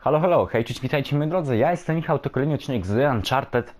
Halo, halo, hej, cześć, witajcie moi drodzy, ja jestem Michał, to kolejny odcinek z Uncharted.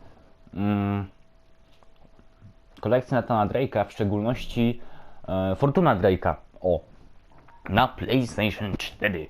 Mm. Kolekcja Nathana Drake'a, w szczególności e, Fortuna Drake'a. O, na PlayStation 4.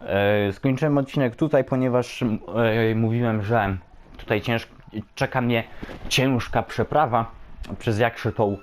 E, skończyłem odcinek tutaj, ponieważ e, mówiłem, że tutaj cięż, czeka mnie ciężka przeprawa przez jakże tą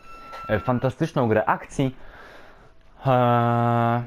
e, fantastyczną grę akcji. E,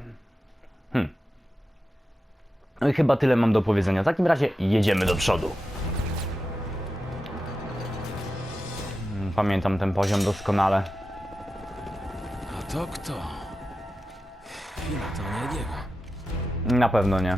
no i chyba tyle mam do powiedzenia. W takim razie jedziemy do przodu. Mm, Pamiętam ten poziom doskonale. A to kto? Chwila, to nie Diego. Na pewno nie.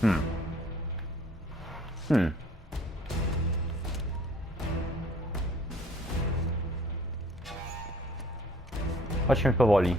Hmm. Hmm. Chodźmy powoli.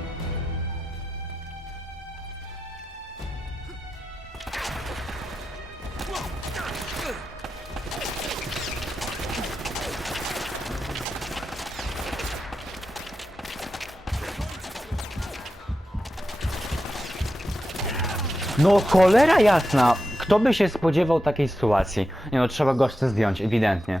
No cholera jasna! Kto by się spodziewał takiej sytuacji? Nie no, trzeba goście zdjąć, ewidentnie.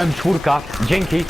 M4, dzięki!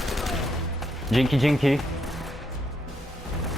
Dzięki, dzięki.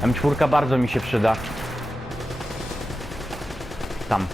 M4 bardzo mi się przyda. Tam.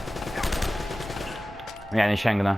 Ja nie sięgnę.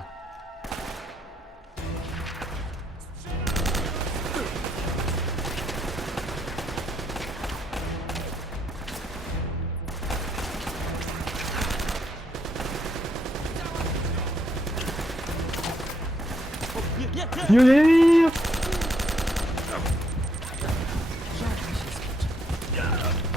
Nie, nie, nie, nie,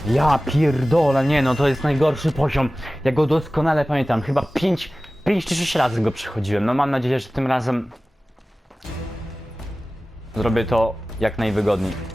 Ja pierdolę, nie no, to jest najgorszy poziom. Ja go doskonale pamiętam. Chyba 5, 5 czy 6 razy go przechodziłem. No mam nadzieję, że tym razem zrobię to jak najwygodniej.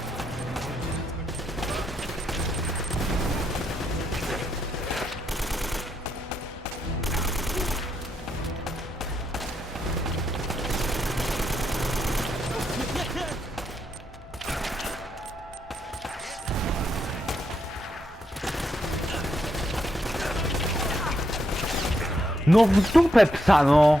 No w dupę psa, no!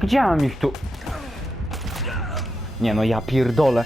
Gdzie mam ich tu? Nie no, ja pierdolę.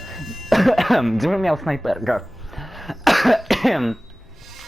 Gdybym miał snajperkę.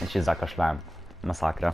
ja się zakaszlałem. Masakra.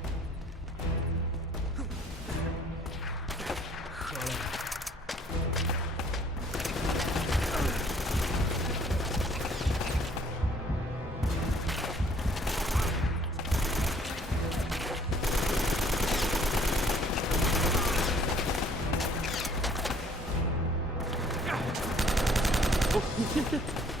Oh.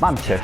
Mam cię.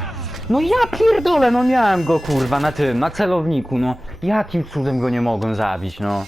No ja pierdolę, no miałem go kurwa na tym, na celowniku, no. Jakim cudem go nie mogłem zabić, no.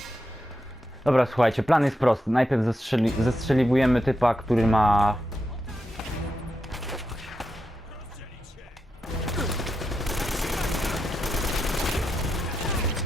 Dobra, słuchajcie, plan jest prosty. Najpierw zestrzeli zestrzeliwujemy typa, który ma...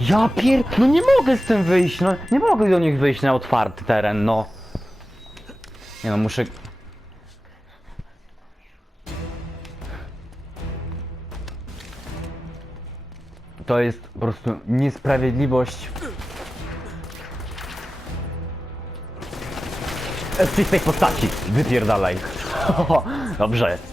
Ja pier... No nie mogę z tym wyjść, no. Nie mogę do nich wyjść na otwarty teren, no. Nie no, muszę... to jest po prostu niesprawiedliwość. W czystej postaci. Wypierdalaj. Dobrze.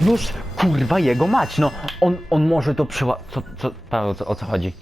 Noż, kurwa, jego mać, no. On, on może to przeła... Co, co, ta, o, co, o co chodzi?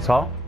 Co?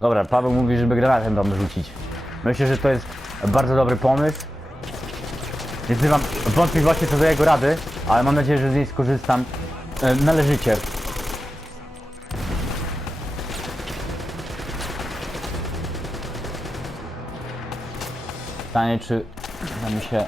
Dobra, Paweł mówi, żeby granatem tam rzucić. Myślę, że to jest bardzo dobry pomysł. Nie wzywam wątpliwości co do jego rady, ale mam nadzieję, że z niej skorzystam e, należycie. Pytanie, czy się...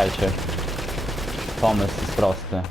Czekajcie. Pomysł jest prosty.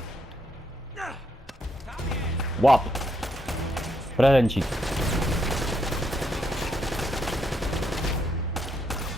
Łap! Prezencik.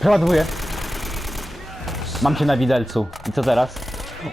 Przeładowuję. Mam cię na widelcu. I co teraz?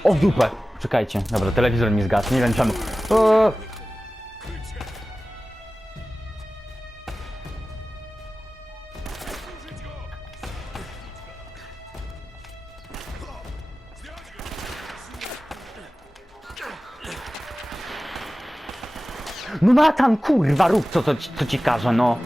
O w dupę! Czekajcie. Dobra, telewizor mi zgasł. Nie wiem czemu. Eee. No Natan, kurwa, rób co, co, ci- co ci każe, no.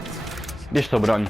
Bierz to broń.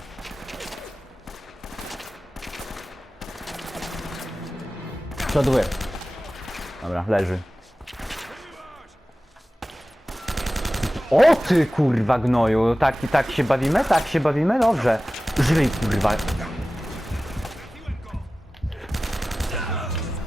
Przoduję. Dobra, leży. O ty kurwa gnoju, tak, tak się bawimy? Tak się bawimy? Dobrze. Żyj kurwa.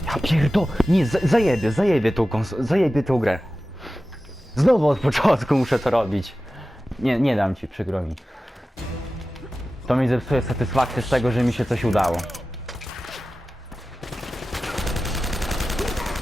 Ja pierdo... Nie, za- zajebię, zajebię tą kons... zajebię tą grę. Znowu od początku muszę to robić. Nie, nie dam ci, przykro mi. To mi zepsuje satysfakcję z tego, że mi się coś udało.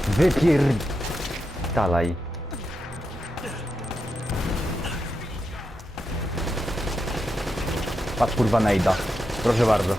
Wypier... Dalej. Patrz kurwa nejda. Proszę bardzo.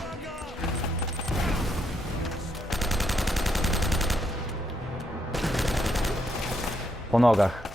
Po nogach.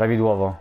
Prawidłowo.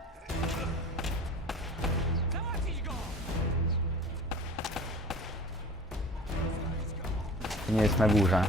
Nie jest na górze.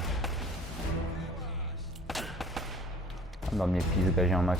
Do mnie pizga ziomek.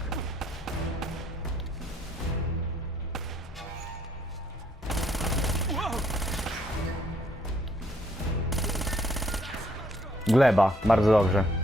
Gleba, bardzo dobrze.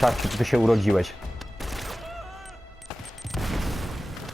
Szafki ty się urodziłeś.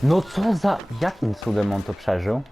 No co za... Jakim cudem on to przeżył?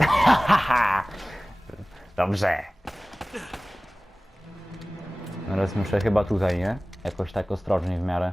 Dobrze. Teraz muszę chyba tutaj, nie? Jakoś tak ostrożnie w miarę.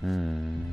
Hmm.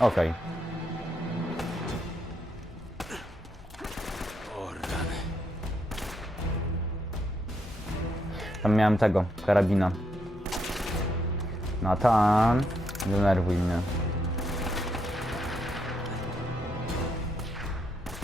Okej. O Tam miałem tego, karabina. Natan, nie denerwuj mnie.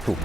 Tu.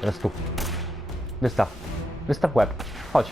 Teraz tu. Wystaw. Wystaw łeb. Chodź.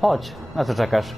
Chodź. Na co czekasz?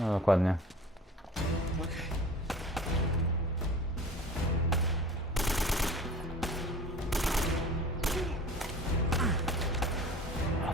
No dokładnie.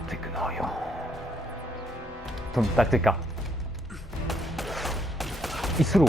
Ty gnoju. To taktyka. I sru.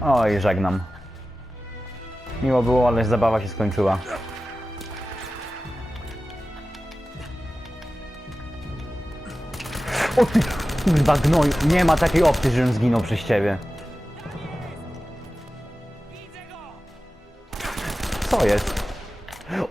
Oj, żegnam. Miło było, ale zabawa się skończyła. O ty kurwa gnoju. Nie ma takiej opcji, żebym zginął przez ciebie. Jest?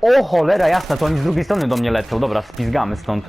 O cholera jasna, to oni z drugiej strony do mnie lecą. Dobra, spizgamy stąd.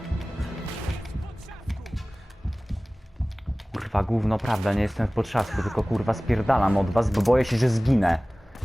Kurwa gówno, prawda, nie jestem w potrzasku, tylko kurwa spierdalam od was, bo boję się, że zginę.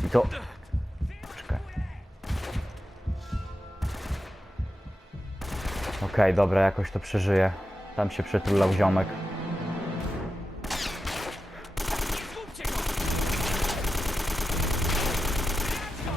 I to... Czekaj. Okej, dobra, jakoś to przeżyję. Tam się przetulał ziomek.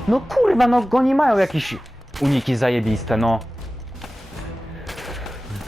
No kurwa, no oni mają jakieś uniki zajebiste, no.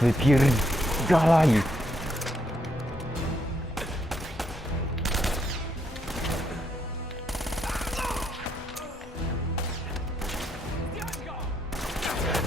Wypierdalaj. Go!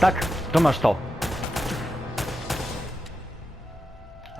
Tak, to masz to.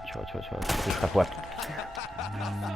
Cio, cio, cio, puszka w łeb.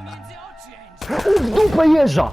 Między oczy! W dupę jeża!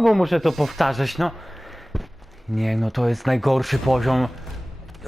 Znowu muszę to powtarzać, no. Nie no, to jest najgorszy poziom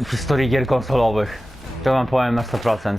w historii gier konsolowych. To wam powiem na 100%.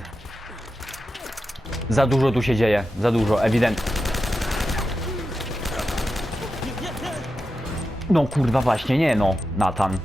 Za dużo tu się dzieje, za dużo, ewidentnie. No kurwa właśnie, nie no, Nathan.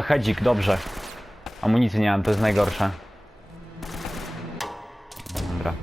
Ale hedzik, dobrze. Amunicji nie mam, to jest najgorsze. Dobra.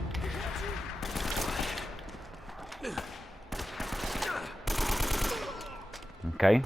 Okej.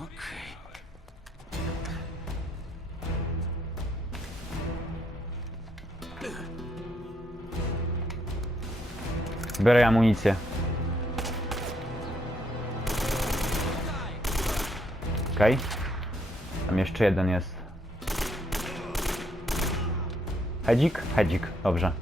Okej. Zbieraj amunicję. Okej. Tam jeszcze jeden jest. Hedzik? Hedzik, dobrze.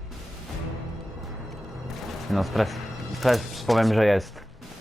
No stres, stres powiem, że jest.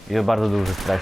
I to bardzo duży stres.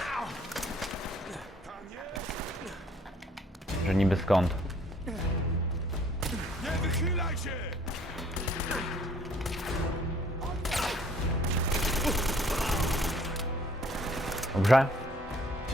Że niby skąd. Dobrze?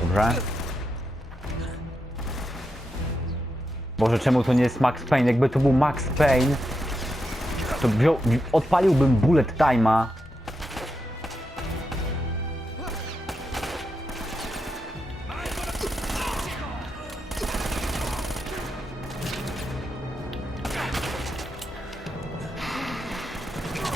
Dobrze? Boże, czemu to nie jest Max Payne? Jakby to był Max Payne, to wziął, odpaliłbym bullet time'a.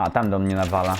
A, tam do mnie nawala.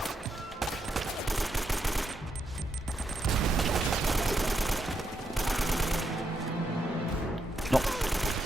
No,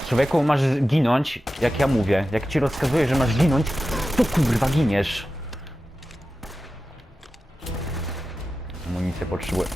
człowieku, masz ginąć, jak ja mówię. Jak ci rozkazuję, że masz ginąć, to kurwa giniesz. Amunicję potrzebuję.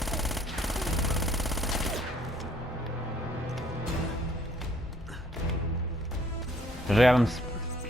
Że ja bym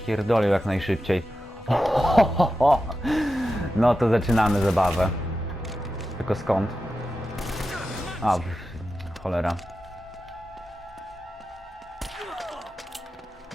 spierdolił jak najszybciej. No to zaczynamy zabawę. Tylko skąd? A, cholera.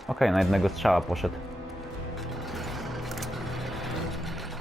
Okej, na jednego strzała poszedł.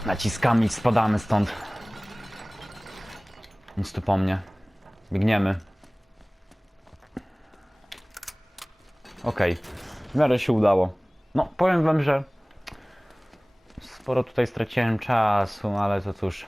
Naciskamy i spadamy stąd. Nic tu po mnie. Biegniemy. Okej. W miarę się udało. No, powiem wam, że sporo tutaj straciłem czasu, ale to cóż.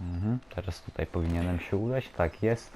Mhm, teraz tutaj powinienem się udać, tak jest.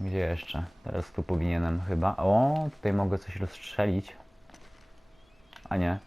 Gdzie jeszcze? Teraz tu powinienem chyba. O, tutaj mogę coś rozstrzelić. A nie.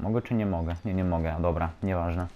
Mogę czy nie mogę? Nie, nie mogę. Dobra, nieważne.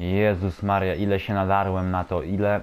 Jezus Maria, ile się nadarłem na to, ile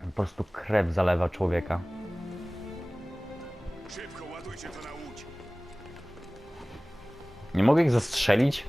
po prostu krew zalewa człowieka. Nie mogę ich zastrzelić?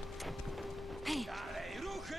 Ruchy!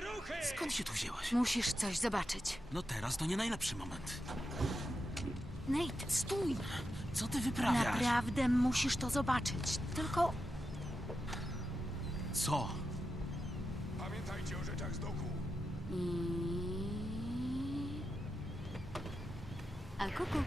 Skąd się tu wzięłaś? Musisz coś zobaczyć. No teraz to nie najlepszy moment. Nate, stój! Co ty wyprawiasz? Naprawdę musisz to zobaczyć. Tylko Co? Pamiętajcie o rzeczach z doku. A kuku,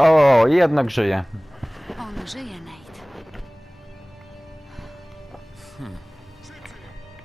O, jednak żyje. on żyje, Nate.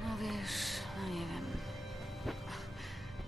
No wiesz, no nie wiem.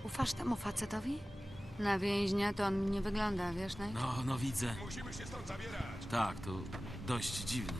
Ufasz temu facetowi? Na więźnia to on nie wygląda, wiesz, Nate? No, no widzę. Musimy się stąd zabierać. Tak, to dość dziwne.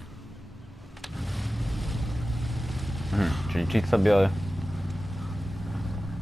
Czyli cheat sobie...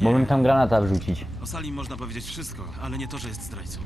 Mógłbym tam granata wrzucić. O Salim można powiedzieć wszystko, ale nie to, że jest zdrajcą.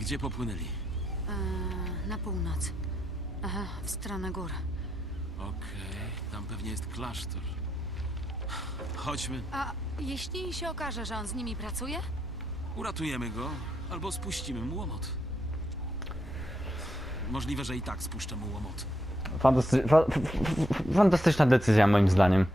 Gdzie popłynęli? Eee, na północ. Aha, w stronę gór. Okej, tam pewnie jest klasztor. Chodźmy, A jeśli się okaże, że on z nimi pracuje? uratujemy go, albo spuścimy mu łomot. Możliwe, że i tak spuszczę mu łomot. Fantasty fa f- f- fantastyczna decyzja moim zdaniem.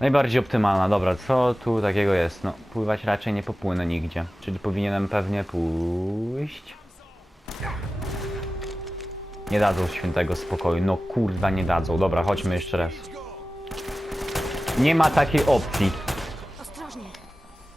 Najbardziej optymalna. Dobra, co tu takiego jest? No, pływać raczej nie popłynę nigdzie. Czyli powinienem pewnie pójść. Nie dadzą świętego spokoju. No kurwa nie dadzą. Dobra, chodźmy jeszcze raz. Nie ma takiej opcji. Ostrożnie.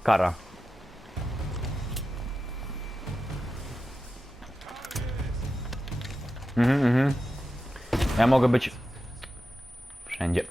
Kara. Mhm, mhm. Ja mogę być wszędzie.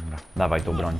Dobra, dawaj tą broń.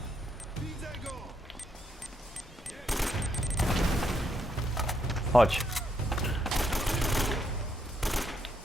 Chodź.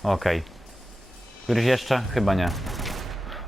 Okej. Któryś jeszcze? Chyba nie.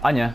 A nie.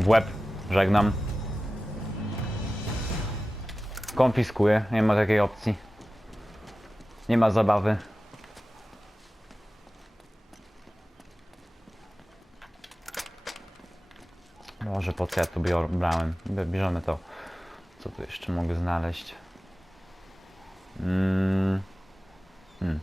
W łeb. Żegnam. Konfiskuję, nie ma takiej opcji. Nie ma zabawy. Może po co ja to bior- brałem? Bie- Bierzemy to. Co tu jeszcze mogę znaleźć? Mm. Hmm.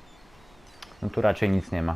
No tu raczej nic nie ma.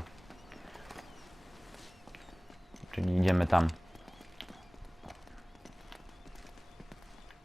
Czyli idziemy tam.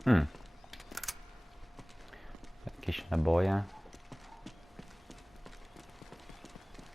Hmm. Jakieś naboje.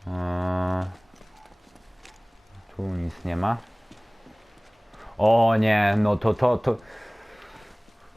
Eee, tu nic nie ma. O nie, no to to to.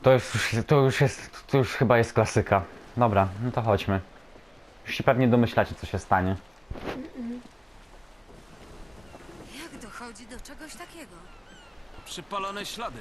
To już, to już jest, to już chyba jest klasyka. Dobra, no to chodźmy. Już się pewnie domyślacie, co się stanie. Jak dochodzi do czegoś takiego? Przypalone ślady.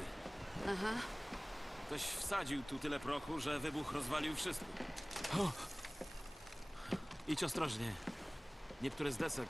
Aha. Ktoś wsadził tu tyle prochu, że wybuch rozwalił wszystko. O! Idź ostrożnie. Niektóre z desek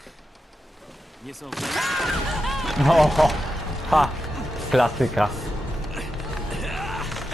nie są... O, ha, klasyka.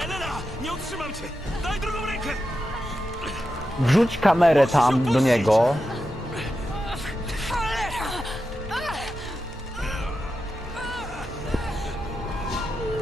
Elena! Nie utrzymam cię! Daj drugą rękę! Wrzuć kamerę tam do niego.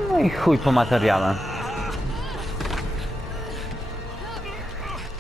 No i chuj po materiale.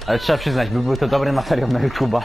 Ale trzeba przyznać, by był to dobry materiał na YouTube'a.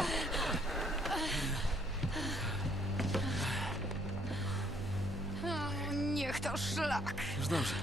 Niech to szlak. Już dobrze.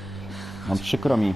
No przykro mi.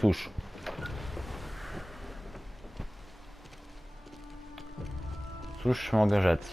Cóż. Cóż mogę rzec.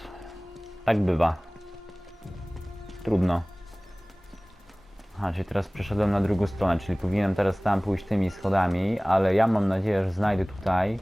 Tak bywa. Trudno. Aha, czyli teraz przeszedłem na drugą stronę, czyli powinienem teraz tam pójść tymi schodami, ale ja mam nadzieję, że znajdę tutaj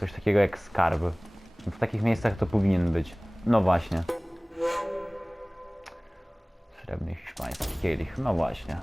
coś takiego jak skarb. W takich miejscach to powinien być. No właśnie. Srebrny hiszpański kielich. No właśnie.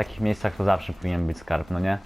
Takich miejscach to zawsze powinien być skarb, no nie?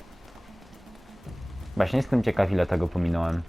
Właśnie jestem ciekaw ile tego pominąłem.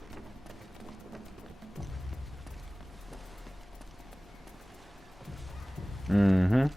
Mhm.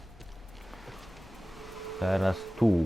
Teraz tu.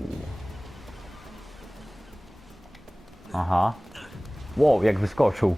Aha. Wow, jak wyskoczył.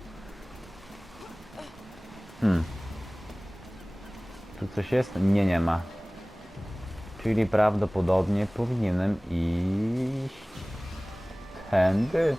Hmm. Tu coś jest? Nie, nie ma. Czyli prawdopodobnie powinienem iść tędy.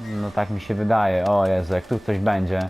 No tak mi się wydaje. O Jezu, jak tu coś będzie.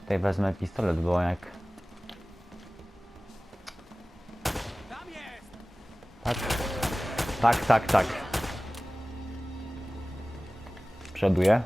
Tutaj wezmę pistolet, bo jak... Tak. Tak, tak, tak. Przoduję.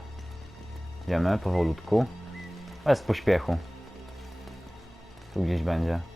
Idziemy powolutku. Bez pośpiechu. Tu gdzieś będzie.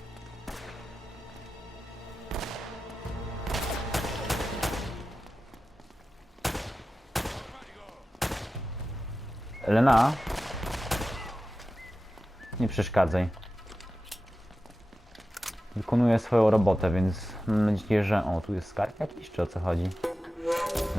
Lena. Nie przeszkadzaj. Wykonuję swoją robotę, więc mam nadzieję, że... O, tu jest skarb jakiś, czy o co chodzi?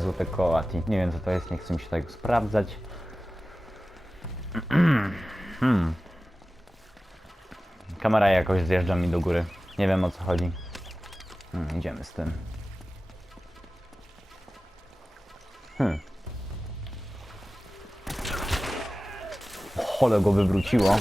Złote kołati. Nie wiem co to jest, nie chcę mi się tego sprawdzać. hmm. Kamera jakoś zjeżdża mi do góry. Nie wiem o co chodzi. Hmm, idziemy z tym. Hmm. Chole go wywróciło.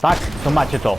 Tak, to macie to.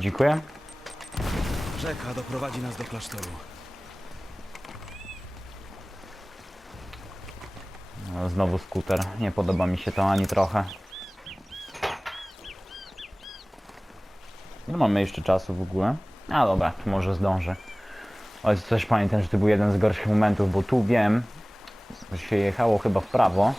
Dziękuję. Rzeka doprowadzi nas do klasztoru. Znowu skuter. Nie podoba mi się to ani trochę. No mamy jeszcze czasu w ogóle. A dobra, to może zdążę. Ale coś pamiętam, że to był jeden z gorszych momentów, bo tu wiem, że się jechało chyba w prawo.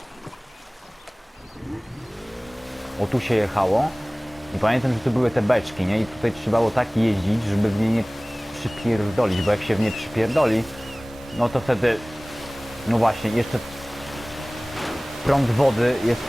O tu się jechało. I pamiętam, że tu były te beczki, nie? I tutaj trzeba było tak jeździć, żeby w nie nie przypierdolić, bo jak się w nie przypierdoli, no to wtedy, no właśnie, jeszcze prąd wody jest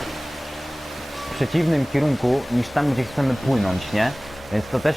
w przeciwnym kierunku niż tam, gdzie chcemy płynąć, nie? Więc to też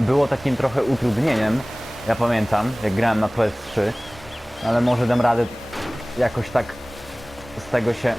było takim trochę utrudnieniem. Ja pamiętam, jak grałem na PS3, ale może dam radę jakoś tak z tego się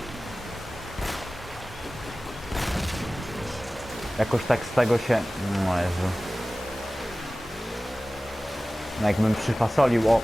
jakoś tak z tego się no Jezu no jakbym przyfasolił o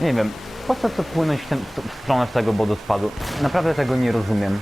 Nie wiem, po co to płynąć w, ten, w stronę tego wodospadu? Naprawdę tego nie rozumiem.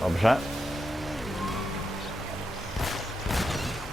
Dobrze.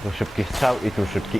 Tu szybki strzał i tu szybki.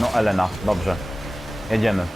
No Elena, dobrze. Jedziemy.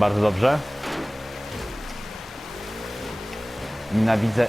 Bardzo dobrze. Nienawidzę.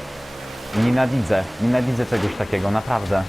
Nienawidzę. Nienawidzę czegoś takiego, naprawdę.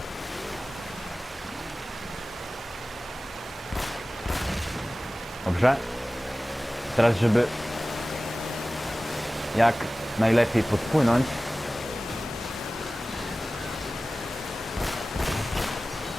Dobrze. Teraz, żeby jak najlepiej podpłynąć.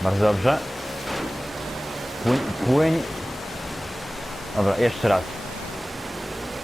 Bardzo dobrze. Płyń, płyń. Dobra, jeszcze raz.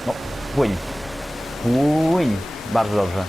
No, płyń. Płyń. Bardzo dobrze.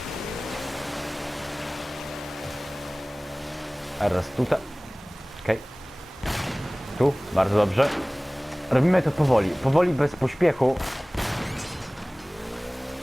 Teraz tutaj. Okej. Tu, bardzo dobrze. Robimy to powoli. Powoli, bez pośpiechu.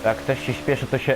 Jak ktoś się śpieszy, to się...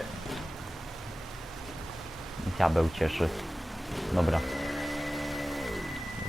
Diabeł cieszy. Dobra.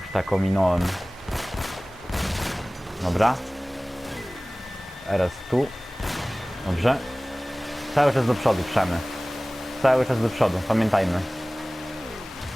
Już tak ominąłem. Dobra. Teraz tu. Dobrze. Cały czas do przodu, przemy. Cały czas do przodu, pamiętajmy.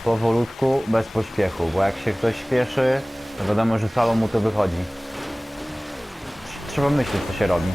powolutku, bez pośpiechu, bo jak się ktoś śpieszy, to wiadomo, że słabo mu to wychodzi. Tr- Trzeba myśleć, co się robi.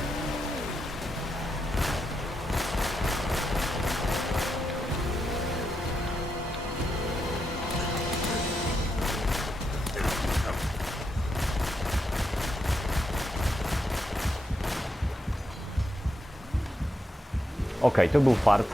Okej, to był fart.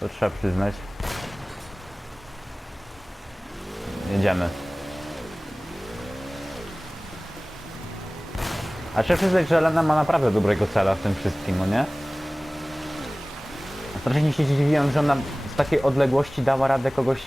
To trzeba przyznać. Jedziemy. A trzeba przyznać, że Elena ma naprawdę dobrego cela w tym wszystkim, no nie? Strasznie się dziwiłem, że ona z takiej odległości dała radę kogoś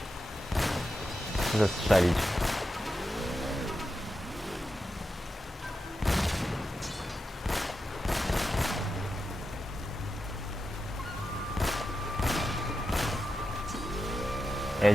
zestrzelić.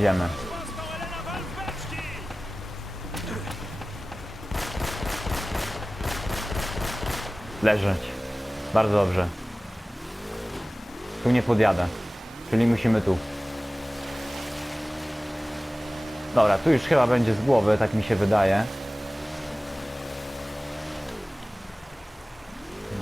Jedziemy. Leżeć. Bardzo dobrze. Tu nie podjadę. Czyli musimy tu. Dobra, tu już chyba będzie z głowy, tak mi się wydaje.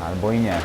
Albo i nie.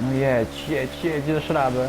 No jedź, jedź, jedź, dasz radę.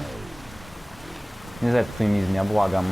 Nie zepsuj mi z dnia, błagam.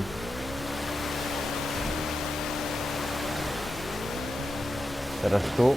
Teraz tu.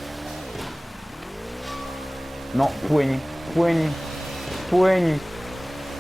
No, płyń, płyń, płyń.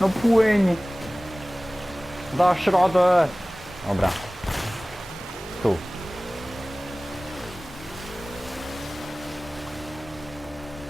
No płyń. Dasz radę. Dobra. Tu.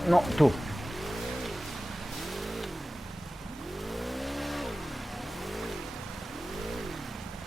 No, tu.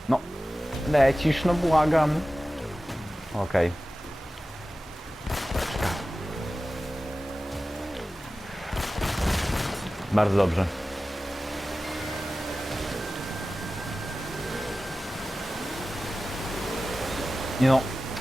No, lecisz, no błagam. Okej. Beczka. Bardzo dobrze. No,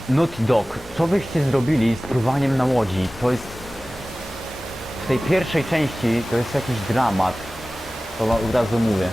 Naughty Dog, co byście zrobili z pływaniem na łodzi? To jest... W tej pierwszej części to jest jakiś dramat. To wam od razu mówię.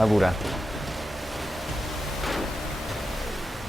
Na górę.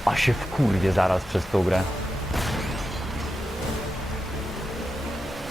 A się wkurwie zaraz przez tą grę.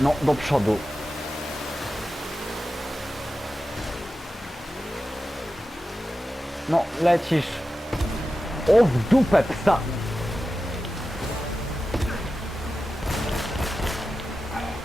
No, do przodu. No, lecisz. O, w dupę psa!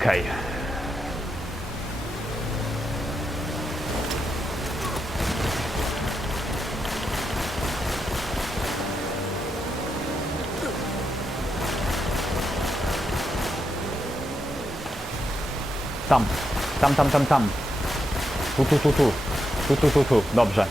Okej. Tam, tam, tam, tam, tam. Tu, tu, tu, tu. Tu, tu, tu, tu. Dobrze.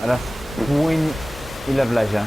Teraz płyń ile wlezie.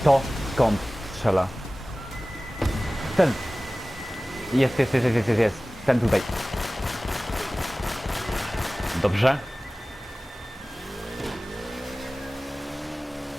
Kto? Skąd strzela? Ten. Jest, jest, jest, jest, jest, jest. Ten tutaj. Dobrze.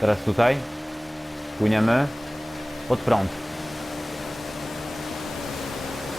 Teraz tutaj. Płyniemy. Pod prąd.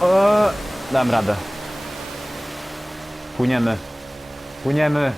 Eee, dam radę. Płyniemy. Płyniemy.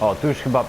O, tu już chyba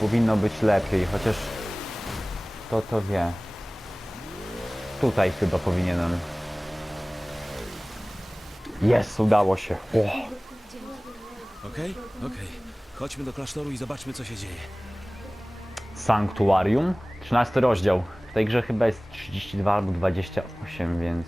powinno być lepiej, chociaż to to wie. Tutaj chyba powinienem. Jest, udało się. Okej? Okej. Chodźmy do klasztoru i zobaczmy, co się dzieje. Sanktuarium. 13 rozdział. W tej grze chyba jest 32 albo 28, więc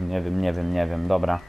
nie wiem, nie wiem, nie wiem. Dobra.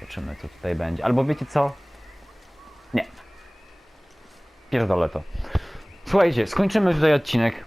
Zobaczymy, co tutaj będzie. Albo wiecie co? Nie. Pierdolę to. Słuchajcie, skończymy tutaj odcinek.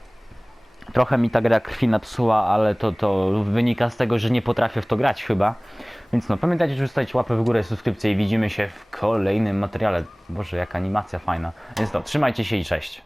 Trochę mi ta gra krwi napsuła, ale to, to wynika z tego, że nie potrafię w to grać chyba. Więc no, pamiętajcie, że zostawić łapę w górę, subskrypcję i widzimy się w kolejnym materiale. Boże, jaka animacja fajna. Więc no, trzymajcie się i cześć.